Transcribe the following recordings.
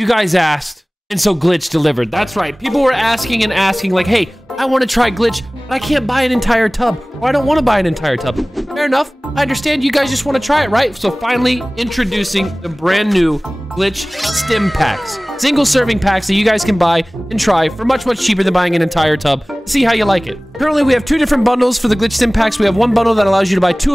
You guys asked, and so Glitch delivered. That's right. People were asking and asking, like, hey, I want to try Glitch, but I can't buy an entire tub, or I don't want to buy an entire tub. Fair enough. I understand you guys just want to try it, right? So finally introducing the brand new Glitch Stim Packs. Single serving packs that you guys can buy and try for much, much cheaper than buying an entire tub. See how you like it. Currently, we have two different bundles for the Glitch Stim Packs. We have one bundle that allows you to buy two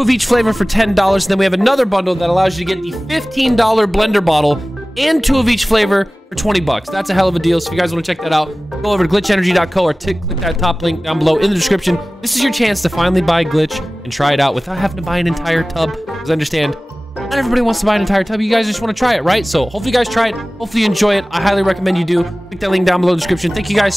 of each flavor for $10. Then we have another bundle that allows you to get the $15 blender bottle and two of each flavor for 20 bucks. That's a hell of a deal. So if you guys want to check that out, go over to glitchenergy.co or click that top link down below in the description. This is your chance to finally buy Glitch and try it out without having to buy an entire tub. Because I understand not everybody wants to buy an entire tub. You guys just want to try it, right? So hopefully you guys try it. Hopefully you enjoy it. I highly recommend you do. Click that link down below in the description. Thank you guys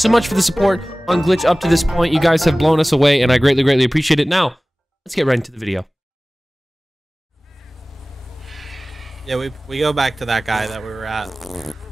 so much for the support on Glitch up to this point. You guys have blown us away, and I greatly, greatly appreciate it. Now, let's get right into the video. Yeah, we we go back to that guy that we were at.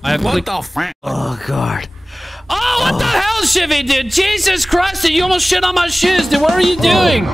I have What the frick? Oh god. Oh, what the hell, Shivy, dude? Jesus Christ, dude, you almost shit on my shoes, dude. What are you doing?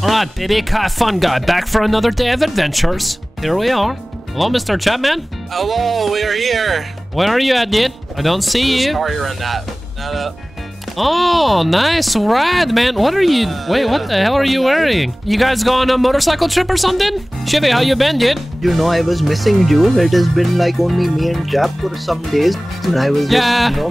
All right, baby, Kai Fungi, back for another day of adventures. Here we are. Hello, Mr. Chapman. Hello, we are here. Where are you at, dude? I don't see you. Sorry, run that. No, no. Oh, nice ride, man. What are you? Wait, what the hell are you wearing? You guys go on a motorcycle trip or something? Shivy, how you been, dude? You know, I was missing you. It has been like only me and Chap for some days. And I was Yeah. just, you know,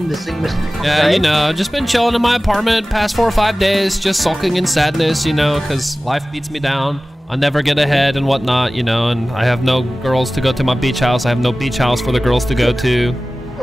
missing Mr. Yeah, you know, just been chilling in my apartment past four or five days, just sulking in sadness, you know, because life beats me down. I never get ahead and whatnot, you know, and I have no girls to go to my beach house. I have no beach house for the girls to go to.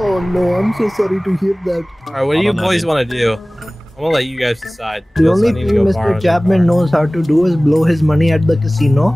Oh no, I'm so sorry to hear that. All right, what do you boys want to do? I'm gonna let you guys decide. The because only thing Mr. Chapman car. knows how to do is blow his money at the casino.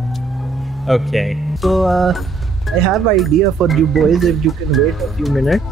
Okay. So, uh, I have idea for you boys if you can wait a few minutes.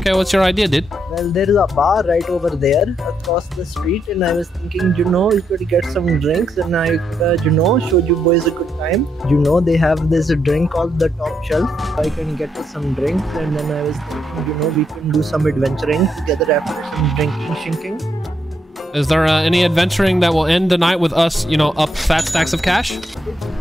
Okay, what's your idea, dude? Well, there is a bar right over there across the street, and I was thinking, you know, you could get some drinks, and I uh, you know, show you boys a good time. You know, they have this drink called the Top Shelf. I can get us some drinks, and then I was thinking, you know, we can do some adventuring together after some drinking, shinking. Is there uh, any adventuring that will end the night with us, you know, up fat stacks of cash?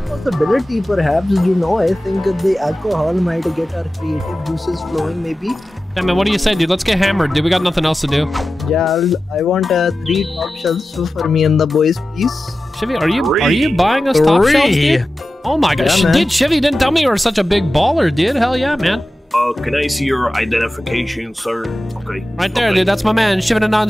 Possibility, perhaps. You know, I think the alcohol might get our creative juices flowing, maybe. Yeah, man, what do you say, dude? Let's get hammered, dude. We got nothing else to do. Yeah, I'll, want uh, three top shelves for me and the boys, please. Shivy, are you are you buying us top Three. shelves, dude? Oh my gosh, Yeah, man. dude, Shivy didn't tell me you were such a big baller, dude. Hell yeah, man. Uh, can I see your identification, sir? Okay. Right there, okay. dude. That's my man. Shivananand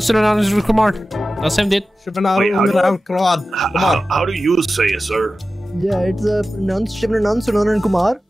Sunanand Kumar. That's him, dude. Wait, how, Come on. H- how, how do you say it, sir? Yeah, it's uh, pronounced Shivnanan Sunanan Kumar.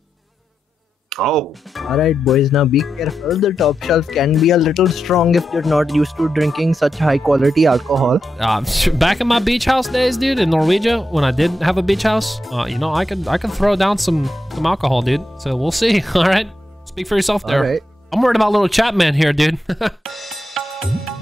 Oh, Alright, boys, now be careful. The top shelf can be a little strong if you're not used to drinking such high quality alcohol. Uh, back in my beach house days, dude, in Norwegia, when I did have a beach house, uh, you know, I could I could throw down some some alcohol, dude. So we'll see. All right, speak for yourself there. Alright. I'm worried about little Chapman here, dude.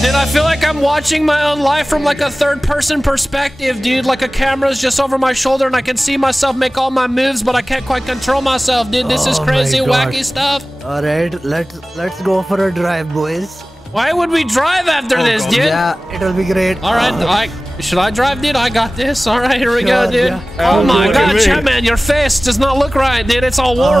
Dude, I feel like I'm watching my own life from like a third person perspective, dude. Like a camera's just over my shoulder and I can see myself make all my moves, but I can't quite control myself, dude. This is Oh my crazy, wacky stuff. Alright, let's let's go for a drive, boys. Why would we drive after oh, this, dude? Yeah, it'll be great. All right, uh, I should I drive, dude? I got this. All right, here we go, dude. yeah. Oh Oh, my God, me. Chapman, your face does not look right, dude. It's all oh.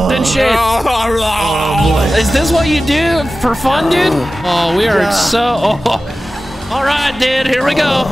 warped and shit. Oh, oh Is this what you do for fun, dude? Oh, we are Yeah. so. Oh. All right, dude. Here we go.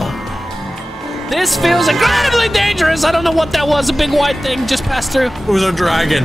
This feels incredibly dangerous. I don't know what that was. A big white thing just passed through. It was a dragon.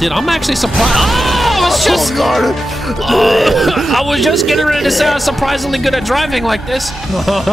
Dude, I'm actually surprised. Oh, I was just. I was just getting ready to say I was surprisingly good at driving like this.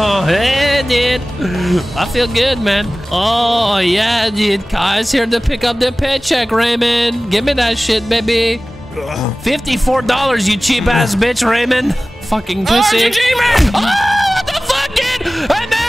Oh, hey, dude. I feel good, man. Oh, yeah, dude. Kai's here to pick up the paycheck, Raymond. Give me that shit, baby. $54, you cheap ass bitch, Raymond. Fucking pussy. Oh! Oh, what the fuck, dude? Hey, man, fuck off. Bam.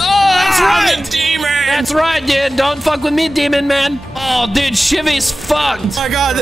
Oh, that's right. demon! That's right, dude. Don't fuck with me, demon man. Oh, dude, Shivy's fucked. Oh my god.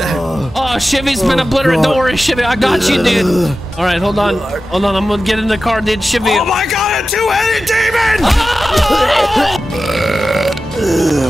Oh, Shivy's been oh, obliterated. Don't worry, Shivy. I got you, dude. All right, hold on. Hold on. I'm gonna get in the car, dude. Shivy. Oh my god, a two-headed demon! Oh!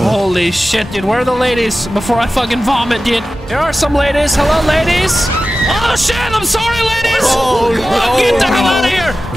Holy shit, dude. Where are the ladies? Before I fucking vomit, dude. There are some ladies. Hello, ladies. Oh, shit. I'm sorry, ladies. Oh, Get the no. hell out of here.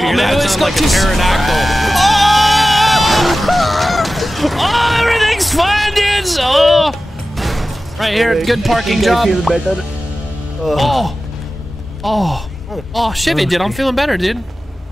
Let's sound go like a to. pterodactyl. Oh, everything's fine, dudes. Oh, right here, good parking job. feel better. Oh, oh, oh, Shivy, dude, I'm feeling better, dude.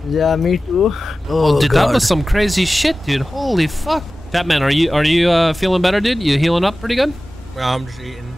Yeah, me too. Oh, Oh, dude, God. that was some crazy shit, dude. Holy fuck. Batman, are you are you uh, feeling better, dude? You healing up pretty good? Well, I'm just eating.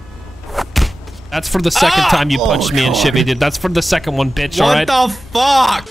That's for the second Ah! time you punched me in Shivy, dude. That's for the second one, bitch. All What the fuck?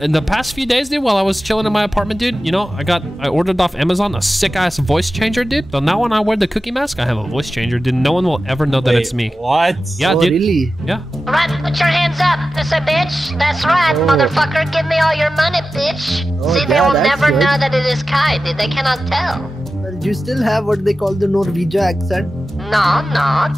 In the past few days, dude, while I was chilling in my apartment, dude, you know, I got I ordered off Amazon a sick ass voice changer, dude. So now when I wear the cookie mask, I have a voice changer, dude. No one will ever know that it's me. What? Yeah, oh, dude. really? Yeah. Right, put your hands up, pussy bitch. That's right, Oh. motherfucker. Give me all your money, bitch. Oh, See, they will never good. know that it is Kai, dude. They cannot tell. Well, you still have what they call the Norwegian accent. No, no,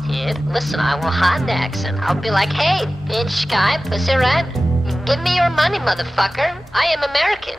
dude. Listen, I will hide the accent. I'll be like, hey, bitch, Kai, pussy, right? Give me your money, motherfucker. I am American.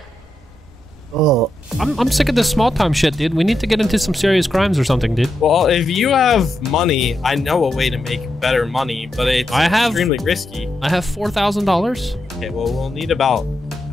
Oh, I'm, I'm sick of this small time shit, dude. We need to get into some serious crimes or something, dude. Well, if you have money, I know a way to make better money, but it's I have- extremely risky. I have four thousand dollars Okay, well, we'll need about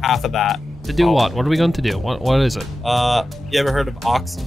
half of that. to do Oh. what? What are we going to do? What what is it? Uh, you ever heard of ox?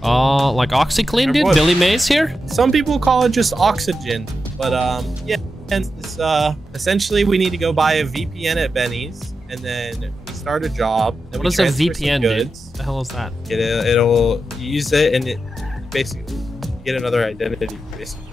Uh, like OxiClean, dude. Billy Mays here. Some people call it just oxygen, but um, yeah. And it's, uh, essentially, we need to go buy a VPN at Benny's, and then we start a job. Then What we is a VPN, dude? goods. The hell is that? It, it'll use it, and it basically get another identity, basically.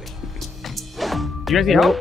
You guys need help?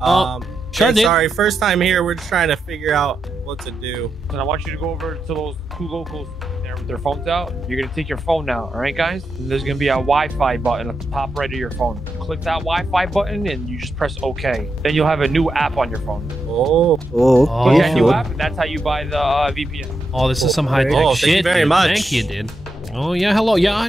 Um, Uh, sure, yeah. Sorry, first time here. We're just trying to figure out what to do. And I want you to go over to those two locals there with their phones out. You're gonna take your phone out, all right, guys? And there's gonna be a Wi-Fi button at the top right of your phone. Click that Wi-Fi button and you just press OK. Then you'll have a new app on your phone. Oh, oh, Oh. Click Yeah, that new app, and that's how you buy the uh, VPN. Oh, this is some high tech oh, thank shit. you very dude. much. Thank you, dude. Oh yeah, hello. Yeah, I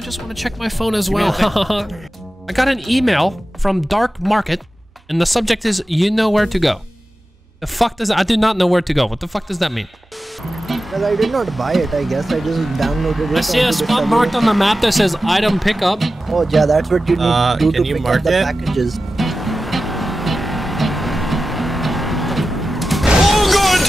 just want to check my phone as well. I got an email from Dark Market, and the subject is "You know where to go." The fuck does I do not know where to go? What the fuck does that mean? Well, I did not buy it. I guess I just downloaded it. I see a spot marked on the map that says "Item Pickup." Oh, yeah, that's what you need Uh, to do to pick mark up the it? packages.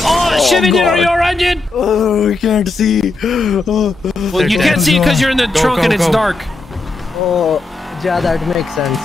Oh, Shivy, dude, are you alright, dude? Oh, I can't see. Oh, Well, you can't see because you're in the Go, trunk go, and it's go. dark. oh, yeah, that makes sense.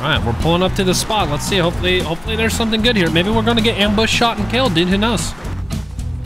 All right, we're pulling up to the spot. Let's see. Hopefully, hopefully there's something good here. Maybe we're gonna get ambushed, shot, and killed, dude. Who knows?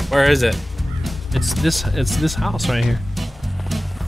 where is it? It's this. It's this house right here.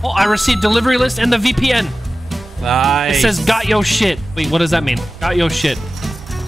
Oh, I received delivery list and the VPN. Nice. It says "Got yo shit." Wait, what does that mean? Got yo shit.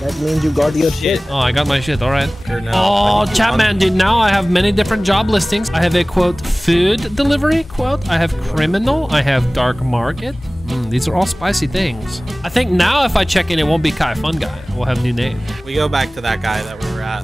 That means you got your shit. Shit. Oh, I got my shit. All right. Here now. Oh, I Chapman, dude. Now I have many different job listings. I have a quote food delivery quote. I have criminal. I have dark market. Mm, these are all spicy things. I think now if I check in, it won't be Kai Fungi. We'll have new name. We go back to that guy that we were at.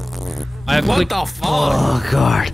I have What click- the fuck? Oh, God.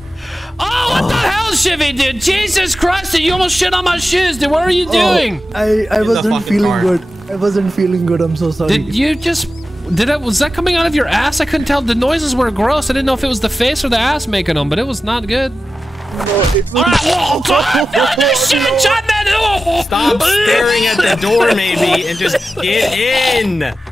Oh, what the oh. hell, Shivy, dude? Jesus Christ, dude, you almost shit on my shoes, dude. What are you oh, doing? Oh, I, I the wasn't feeling car. good. I wasn't feeling good. I'm so sorry. Did you just... Did that, was that coming out of your ass? I couldn't tell. The noises were gross. I didn't know if it was the face or the ass making them, but it was not good. No, it was oh, All right, whoa, God, oh, shit, Chapman! Oh. Stop staring at the door, maybe, and just get in.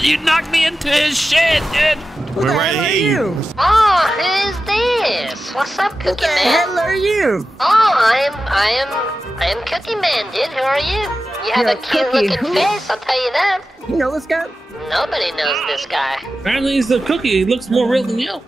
You knocked me into his shit, dude. Who the hell are you? Oh, who's this? What's up, Who Cookie the Man? hell are you? Oh, I am, I am, I am Cookie Man, dude. Who are you? You have You're a cute Cookie looking who? face, I'll tell you that. You know this guy? Nobody knows this guy. Apparently, he's the cookie. He looks more real than you.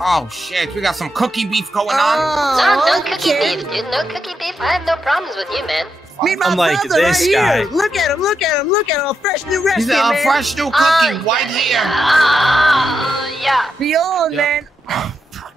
Oh shit, we got some cookie beef going on. No, Oh, no cookie beef, dude. No cookie beef. I have no problems with you, man. Meet my I'm like brother this right guy. here. Look at him, look at him, look at him. A fresh new He's recipe, a man. fresh new cookie, uh, Oh, white uh, yeah, hair. Oh, yeah. The old Yeah. man.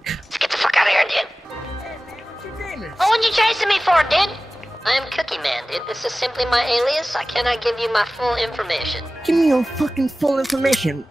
Let's get the fuck out of here, dude. What's your name is? Oh, what you chasing me for, dude? I am Cookie Man, dude. This is simply my alias. I cannot give you my full information. Give me your fucking full information.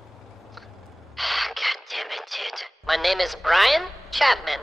God damn it, dude. My name is Bryan Chapman.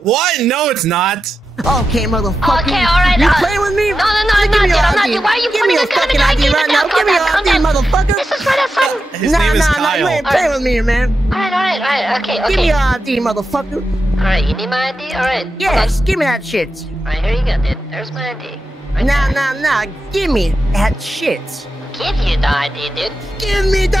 What? No, it's not. Okay, motherfucker. Okay, alright, You uh, playing with me? No, no, no, I'm Give not, me dude. I'm not, dude. Why are you Give pointing me a gun fucking me? ID right now. Give me your Calm ID, down, calm down. motherfucker. This is right outside. His nah, name is nah, nah, you ain't playing with me, man. Alright, alright, alright. Okay, Give me your okay. ID, motherfucker. Alright, you need my ID? Alright. Yes, give me that shit. Alright, here you go, dude. There's my ID. Right Nah, there. nah, nah. Give me that shit. Give you the ID, dude. Give me the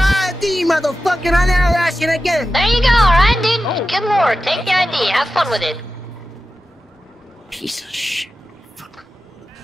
ID, motherfucker. I never ask you again. There you go, alright, dude. Good lord, take the ID, have fun with it. Piece of shit.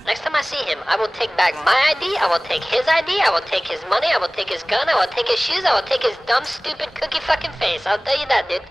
Next time I see him, I will take back my ID, I will take his ID, I will take his money, I will take his gun, I will take his shoes, I will take his dumb, stupid cookie fucking face. I'll tell you that, dude.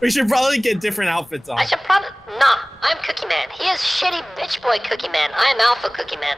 We should probably get different outfits on. I should probably. Nah, I'm Cookie Man. He is shitty bitch boy Cookie Man. I am Alpha Cookie Man.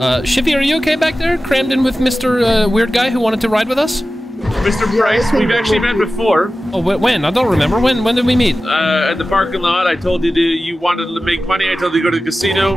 Uh, Shivy, are you okay back there? Crammed in with Mr. Uh, Weird Guy who wanted to ride with us? Mr. Price, we've actually met before. Oh, when? I don't remember. When When did we meet? Uh, at the parking lot, I told you to, you wanted to make money. I told you to go to the casino.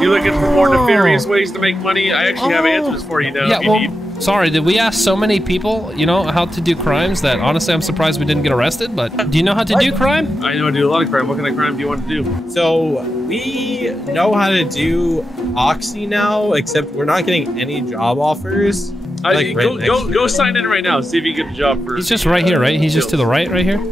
You're looking for more nefarious ways to make money. I actually have Oh. answers for you now. Yeah, if you well, need. sorry, did we ask so many people, you know, how to do crimes that honestly I'm surprised we didn't get arrested, but do you know how to do crime? I know I do a lot of crime. What kind of crime do you want to do? So we know how to do Oxy now, except we're not getting any job offers. I, Like, right go next go go sign in right now. See if you get a job for. He's just right here, right? He's just to the right, right here?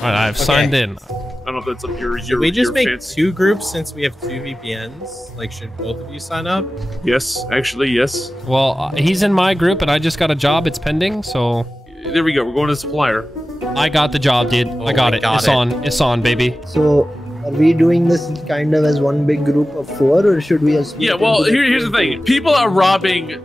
Alright, I've signed in. I don't know if that's up your Should your. we just your make fancy- two groups since we have two VPNs? Like, should both of you sign up? Yes, actually, yes. Well, uh, he's in my group and I just got a job. It's pending, so There we go. We're going to supplier. I got the job, dude. I Oh, got I it. got it's it. on. It's on, baby. So, are we doing this kind of as one big group of four, or should we? Have Yeah, well, here, here's the thing. People are robbing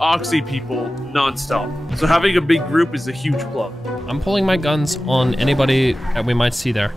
Oxy people nonstop. So having a big group is a huge plus. I'm pulling my guns on anybody that we might see there.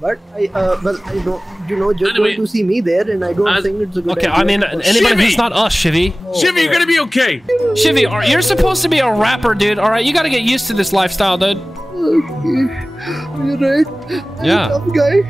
But I, uh, well, I don't, you know, just Anyway, going to see me there, and I don't uh, think it's a good Okay, idea. I mean, because- anybody Shivy! who's not us, Shivy. Shivy, you're gonna be okay. Shivy, you're supposed to be a rapper, dude. All right, you gotta get used to this lifestyle, dude. Okay, you're right. I'm a Yeah. tough guy.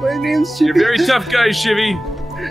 My name's You're a very tough guy, Shivy.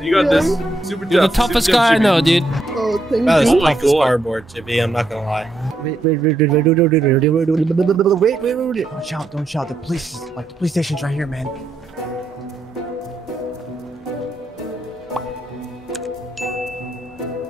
You got this. Super. You're the toughest Super tough, guy I know, dude. Oh, thank That was you. Oh my toughest God. cardboard, Chippy. I'm not gonna lie. Wait, wait, wait, wait, wait, wait, wait, wait, wait, wait, wait, wait, wait, wait. Don't shout, don't shout. The police is like the police station's right here, man.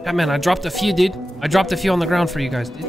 Yeah, man, I dropped a few, dude. I dropped a few on the ground for you guys, dude.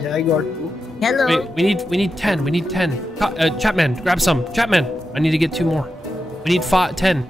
Yeah, I got two. Hello. Wait, we need we need ten. We need ten. Co- Uh, Chapman, grab some. Chapman, I need to get two more. We need five, ten.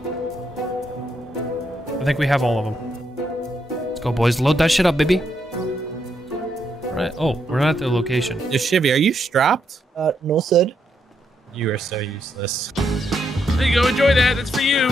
I think we have all of them. Let's go, boys. Load that shit up, baby. All right. Oh, we're not at the location. Yo, Shivy, are you strapped? Uh, no, sir. You are so useless. There you go. Enjoy that. That's for you.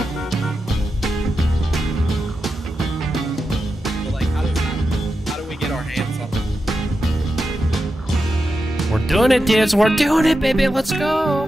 We're doing it, dudes. We're doing it, baby. Let's go.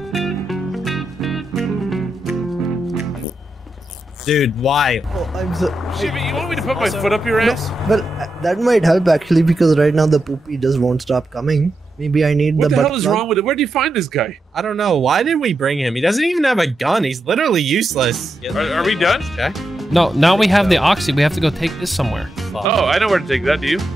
Dude, why? Oh, I'm so. Shivy, you want me to put my foot up your ass? Well, uh, that might help actually because right now the poopy just won't stop coming. Maybe I need What the the butt hell is plug. wrong with it? Where do you find this guy? I don't know. Why did we bring him? He doesn't even have a gun. He's literally useless. Are, are we done? Check. No, now we have the oxy. We have to go take this somewhere. Oh, I know where to take that. Do you?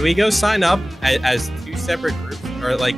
Should we go sign up as, as two separate groups? Or, like,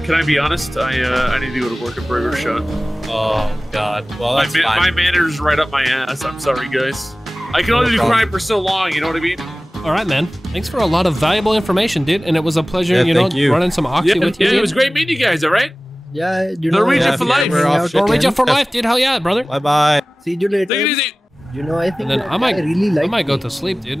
Can I be honest? I uh, I need to go to work at Burger Shot. oh, God. Well, My, that's ma- fine. my manager's right up my ass. I'm sorry, guys. I can only do problem. crime for so long. You know what I mean? All right, man. Thanks for a lot of valuable information, dude. And it was a pleasure, Yeah, you know, you. running some oxy Yeah, with you. yeah, it was great meeting you guys. All right. Yeah, you know. Norwegian Yeah, for life. ever Hang off out shit, Norwegian for life, dude. Hell yeah, brother. Bye bye. See you later. Take it easy. You know, I think And then that I might, guy really I liked might go to sleep, dude.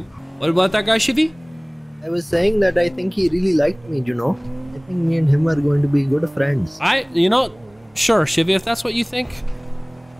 What about that guy, Shivy? I was saying that I think he really liked me. You know, I think me and him are going to be good friends. I, you know, sure, Shivy, if that's what you think,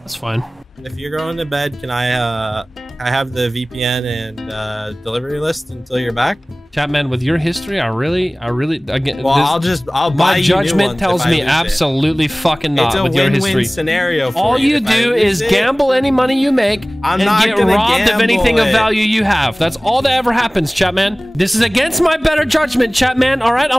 that's fine. If you're going to bed, can I, uh, I have the VPN and, uh, delivery list until you're back? Chapman, with your history, I really, I really, again, Well, this- I'll just, I'll buy my you new judgment tells me lose it. absolutely fucking not It's a with your win-win history. scenario for All you I do is it- gamble any money you make I'm and get robbed of anything gamble of value you have. That's all that ever happens, Chapman. This is against my better judgment, Chapman. All right, I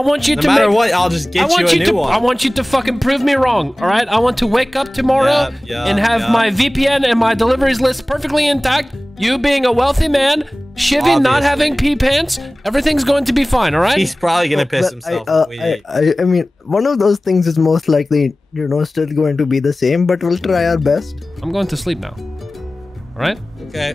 want you No to matter make. what, I'll just I get want you a you new to. one. I want you to fucking prove me wrong. All right. I want to wake up tomorrow Yep, yep, and have yep. my VPN and my deliveries list perfectly intact. You being a wealthy man, Shivy not having pee pants, everything's going to be fine. All right. He's probably gonna piss But himself. I, uh, I, I, I mean, one of those things is most likely, you know, still going to be the same, but we'll try our best. I'm going to sleep now. All right. okay.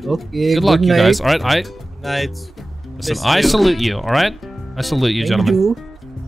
Okay. Good luck, you night. guys. All right. I Night. listen. Miss I you. salute you. All right. I salute you, Thank gentlemen. you.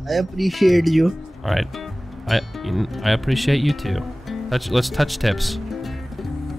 I appreciate you. All right. I I appreciate you too. Touch. Let's touch tips.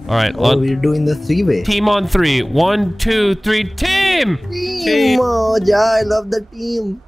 All right. Oh, on- we're doing the three-way. team on three. One, two, three. Team. All Team, oh, yeah, I love the team.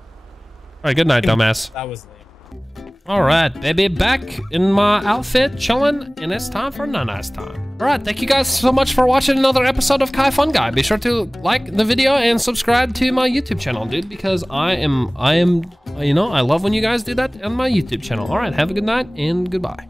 All right. Good night, dumbass. That was lame. All right, baby, back in my outfit, chilling, and it's time for Nana's time. All right, thank you guys so much for watching another episode of Kai Fungi. Be sure to like the video and subscribe to my YouTube channel, dude, because I am, I am, you know, I love when you guys do that on my YouTube channel. All right, have a good night and goodbye.